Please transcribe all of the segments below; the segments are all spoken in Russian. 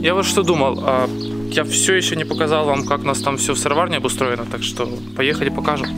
Я вот что думал, а, я все еще не показал вам, как у нас там все в сыроварне обустроено, так что поехали покажем.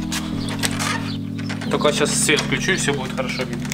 Только сейчас свет включу и все будет хорошо видно.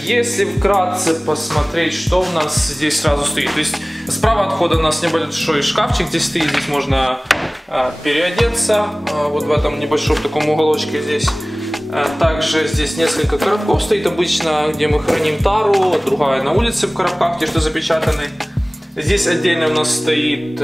Если вкратце посмотреть, что у нас здесь сразу стоит. То есть справа от входа у нас небольшой шкафчик здесь стоит. Здесь можно э, переодеться. Э, вот в этом небольшом таком уголочке здесь. Э, также здесь несколько коробков стоит обычно, где мы храним тару. Другая на улице в коробках, те, что запечатаны. Здесь отдельно у нас стоит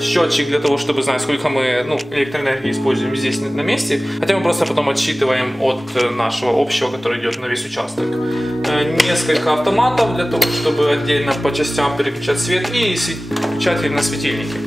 счетчик для того, чтобы знать, сколько мы ну, электроэнергии используем здесь на месте. Хотя мы просто потом отсчитываем от э, нашего общего, который идет на весь участок. Э, несколько автоматов для того, чтобы отдельно по частям переключать свет и включатель на светильнике.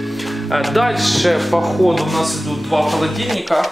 Э, дальше по ходу у нас идут два холодильника.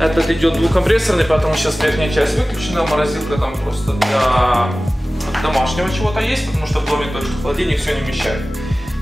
Этот идет двухкомпрессорный, поэтому сейчас верхняя часть выключена, морозилка там просто для домашнего чего-то есть, потому что в доме только холодильник все не вмещает.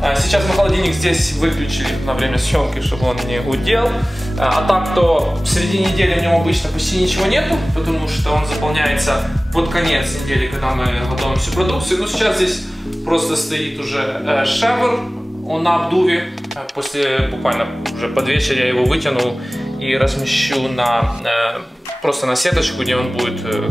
А, сейчас мы холодильник здесь выключили на время съемки, чтобы он не гудел. А, а так, то в середине недели в нем обычно почти ничего нету, потому что он заполняется под конец недели, когда мы готовим всю продукцию. Но сейчас здесь просто стоит уже э, шевр, он на обдуве. А, после буквально уже под вечер я его вытяну и размещу на, э, просто на сеточку, где он будет э,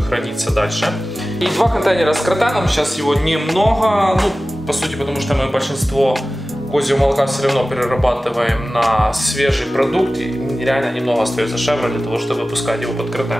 храниться дальше. И два контейнера с кротаном, сейчас его немного, ну, по сути, потому что мы большинство козьего молока все равно перерабатываем на свежий продукт, и реально немного остается шевра для того, чтобы выпускать его под КРТ.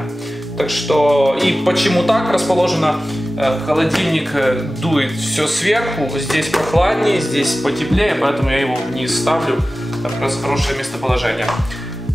Так что, и почему так расположено, э, холодильник э, дует все сверху, здесь прохладнее, здесь потеплее, поэтому я его вниз ставлю, как раз хорошее местоположение.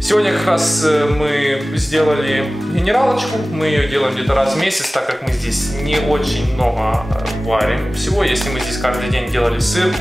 Сегодня как раз э, мы сделали генералочку. Мы ее делаем где-то раз в месяц, так как мы здесь не очень много варим всего. Если мы здесь каждый день делали сыр,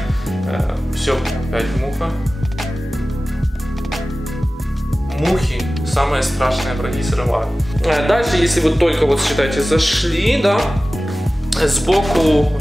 все, опять муха. Мухи самое страшное сыровары. Дальше, если вы только вот считайте зашли, да, сбоку,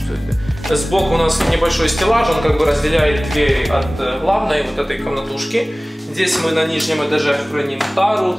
сбоку у нас небольшой стеллаж, он как бы разделяет двери от главной вот этой комнатушки. Здесь мы на нижнем этаже храним тару.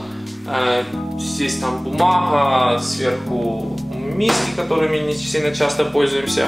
Э, здесь там бумага, сверху миски, которыми не сильно часто пользуемся.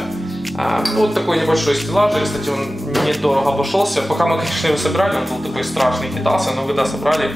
А, ну, вот такой небольшой стеллаж, кстати, он недорого обошелся. Пока мы, конечно, его собирали, он был такой страшный, хитался, но когда собрали,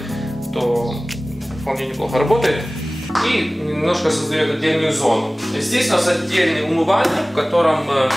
то вполне неплохо работает. И немножко создает отдельную зону. Здесь у нас отдельный умывальник, в котором э,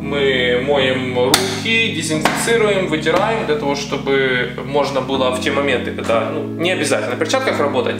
мы моем руки, дезинфицируем, вытираем для того, чтобы можно было в те моменты, когда ну, не обязательно в перчатках работать,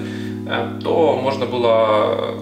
э, то можно было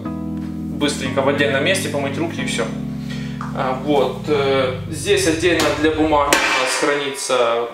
быстренько в отдельном месте помыть руки и все. Э, вот. Э, здесь отдельно для бумаги у нас хранится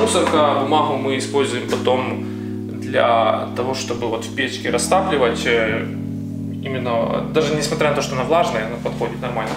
мусорка. Бумагу мы используем потом для того, чтобы вот в печке растапливать. Именно, даже несмотря на то, что она влажная, она подходит нормально.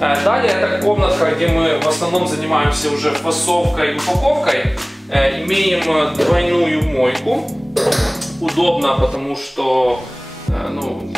Э, далее это комнатка, где мы в основном занимаемся уже фасовкой и упаковкой. Э, имеем э, двойную мойку. Удобно, потому что ну,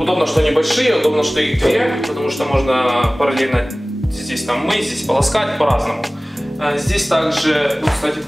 удобно, что небольшие, удобно, что их две, потому что можно параллельно здесь там мыть, здесь полоскать по-разному. Здесь также, ну, кстати,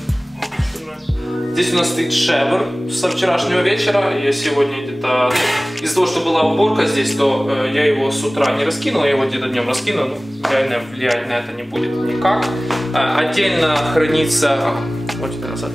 Здесь у нас стоит шевр со вчерашнего вечера. Я сегодня где-то... Ну, из-за того, что была уборка здесь, то э, я его с утра не раскинул, я его где-то днем раскину. Ну, реально влиять на это не будет никак. Э, отдельно хранится... А, вот это назад.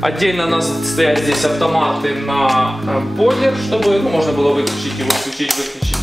Отдельно у нас стоят здесь автоматы на э, бойлер, чтобы ну, можно было выключить его, включить, выключить.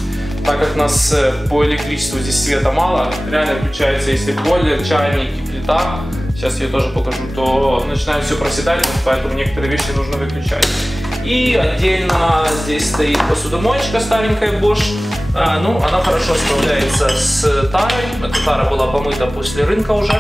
Так как у нас э, по электричеству здесь света мало, реально включается, если бойлер, чайник и плита, сейчас я тоже покажу, то начинает все проседать, поэтому некоторые вещи нужно выключать. И отдельно здесь стоит посудомоечка старенькая Bosch. А, ну, она хорошо справляется с тарой. Эта тара была помыта после рынка уже.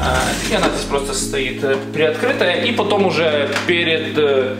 А, и она здесь просто стоит э, приоткрытая. И потом уже перед э,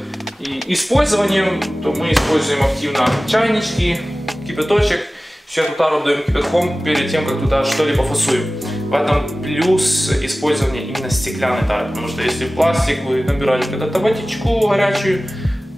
использованием, то мы используем активно чайнички, кипяточек. Всю эту тару даем кипятком перед тем, как туда что-либо фасуем. В этом плюс использования именно стеклянной тары, потому что если пластик вы набирали когда-то водичку горячую,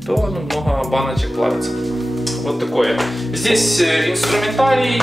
то ну, много баночек плавится. Вот такое. Здесь э, инструментарий,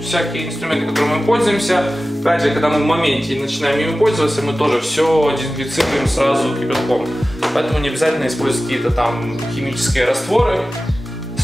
всякие инструменты, которыми мы пользуемся. Опять же, когда мы в моменте начинаем ими пользоваться, мы тоже все дезинфицируем сразу кипятком. Поэтому не обязательно использовать какие-то там химические растворы.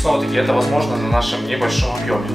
Снова-таки это возможно на нашем небольшом объеме.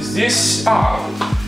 здесь... А,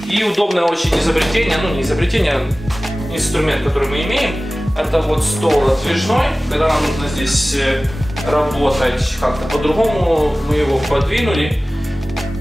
и удобное очень изобретение, ну не изобретение, а инструмент, который мы имеем. Это вот стол раздвижной, когда нам нужно здесь э, работать как-то по-другому, мы его подвинули.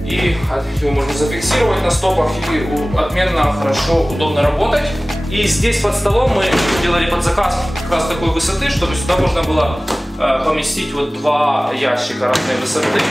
И его можно зафиксировать на стопах и отменно, хорошо, удобно работать. И здесь под столом мы делали под заказ как раз такой высоты, чтобы сюда можно было э, поместить вот два ящика разной высоты.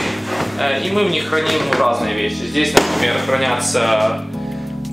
Э, и мы в них храним ну, разные вещи. Здесь, например, хранятся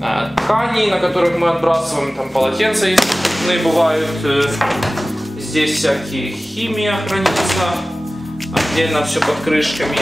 э, ткани, на которых мы отбрасываем, там полотенца естественные бывают. Э, здесь всякие химия хранится, отдельно все под крышками.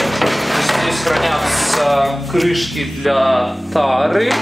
Здесь хранятся крышки для тары,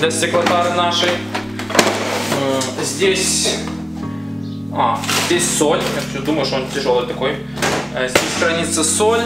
для стеклотары нашей. Здесь, а, здесь соль. Я думаю, что он тяжелый такой. Здесь хранится соль.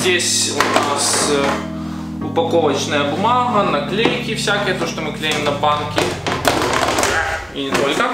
Здесь у нас упаковочная бумага, наклейки всякие, то, что мы клеим на банки. И не только.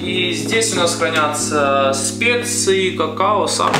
И здесь у нас хранятся специи, какао, сахар,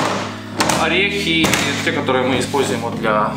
орехи, те, которые мы используем вот для,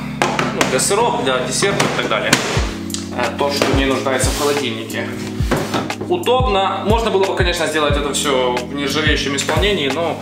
ну, для сыров, для десертов и так далее. Э, то, что не нуждается в холодильнике. Удобно. Можно было бы, конечно, сделать это все в нержавеющем исполнении, но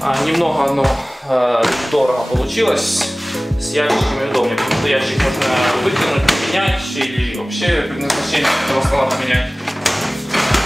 а, немного оно э, дорого получилось. С ящиками удобнее, потому что ящик можно выкинуть, поменять или вообще предназначение этого стола поменять.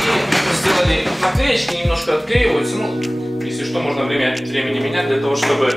И сделали наклеечки, немножко отклеиваются. Ну, если что, можно время от времени менять для того, чтобы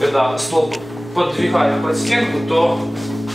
когда стол подвигали под стенку, то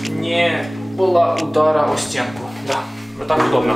не было удара о стенку. Да, вот так удобно.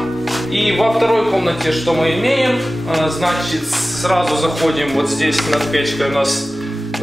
И во второй комнате что мы имеем? Э, значит, сразу заходим вот здесь над печкой у нас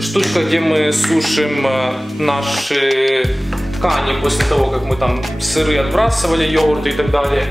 штучка, где мы сушим э, наши ткани после того, как мы там сыры отбрасывали, йогурты и так далее.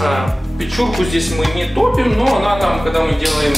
Э, печурку здесь мы не топим, но она там, когда мы делаем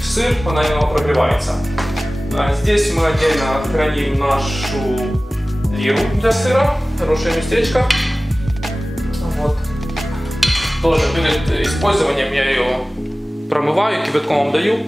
сыр, она немного прогревается. Здесь мы отдельно храним нашу лиру для сыра, хорошее местечко. Вот. Тоже перед использованием я ее промываю, кипятком даю.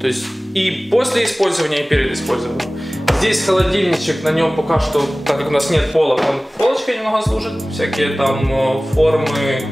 То есть и после использования, и перед использованием. Здесь холодильничек, на нем пока что, так как у нас нет полок, он полочкой немного служит. Всякие там э, формы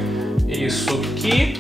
и сутки.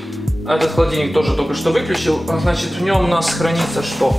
Этот холодильник тоже только что выключил. Значит, в нем у нас хранится что?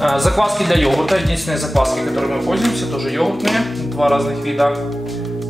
Э, закваски для йогурта. Единственные закваски, которыми мы пользуемся, тоже йогуртные. Два разных вида.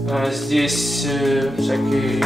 Э, здесь всякие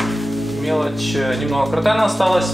мелочь, немного кротена осталось.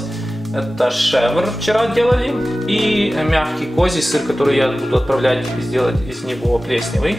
Это шевр вчера делали. И мягкий козий сыр, который я буду отправлять сделать из него плесневый.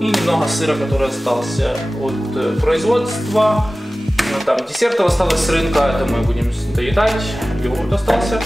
И немного сыра, который остался от э, производства. Ну, там десертов осталось с рынка, это мы будем доедать. Йогурт остался.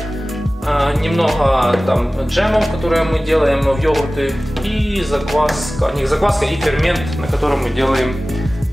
А, немного там джемов, которые мы делаем в йогурты. И закваска, не закваска, и фермент, на котором мы делаем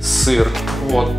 сыр. Вот.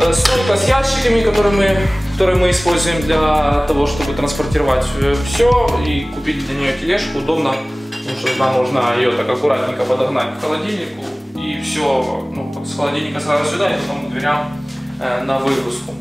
Э, стойка с ящиками, которые мы, которые мы используем для того, чтобы транспортировать э, все и купить для нее тележку удобно, потому что нам нужно ее так аккуратненько подогнать к холодильнику и все ну, с холодильника сразу сюда и потом к дверям э, на выгрузку.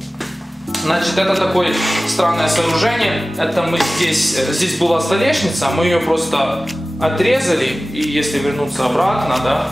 Значит, это такое странное сооружение. Это мы здесь, э, здесь была столешница, мы ее просто отрезали, и если вернуться обратно, да,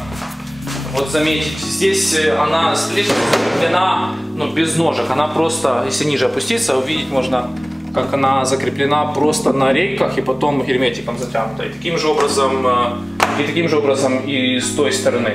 вот заметить, здесь э, она слишком закреплена, ну, без ножек. Она просто, если ниже опуститься, увидеть можно, как она закреплена просто на рейках и потом герметиком затянута. И таким же образом, э, и таким же образом и с той стороны.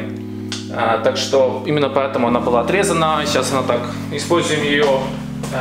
Э, так что именно поэтому она была отрезана. Сейчас она так, используем ее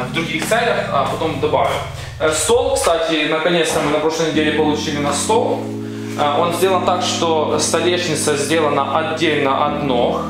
в других целях, а потом добавим. Стол, кстати, наконец-то мы на прошлой неделе получили на стол. Он сделан так, что столешница сделана отдельно от ног.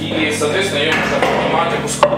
И, соответственно, ее можно опускать.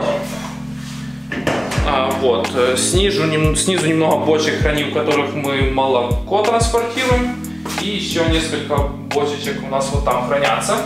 А, вот. Снизу, снизу немного бочек храним, в которых мы молоко транспортируем. И еще несколько бочечек у нас вот там хранятся.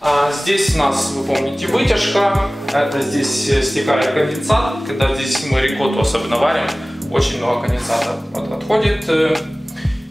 А здесь у нас, вы помните, вытяжка. Это здесь стекает конденсат. Когда здесь мы рикотту особенно варим, очень много конденсата отходит.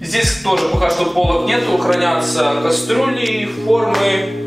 Здесь тоже пока что полок нету, хранятся кастрюли, формы,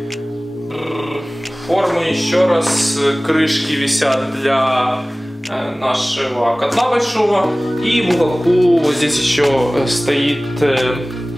формы еще раз, крышки висят для нашего котла большого. И в уголку вот здесь еще стоит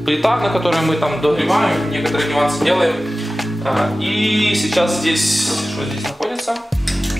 плита, на которой мы там догреваем, некоторые нюансы делаем. И сейчас здесь, что здесь находится?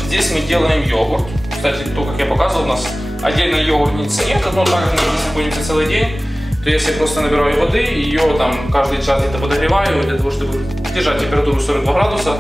Здесь мы делаем йогурт. Кстати, то, как я показывал, у нас отдельно йогуртницы нет, но так как мы здесь находимся целый день, то если я просто набираю воды, ее там каждый час где-то подогреваю для того, чтобы держать температуру 42 градуса.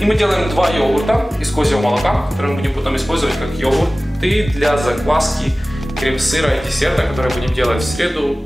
И мы делаем два йогурта из козьего молока, которые мы будем потом использовать как йогурты для закваски крем-сыра и десерта, который будем делать в среду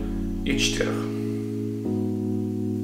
и четверг.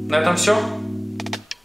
На этом все.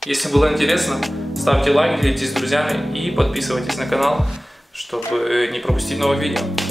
Если было интересно, ставьте лайк, делитесь с друзьями и подписывайтесь на канал, чтобы не пропустить новые видео.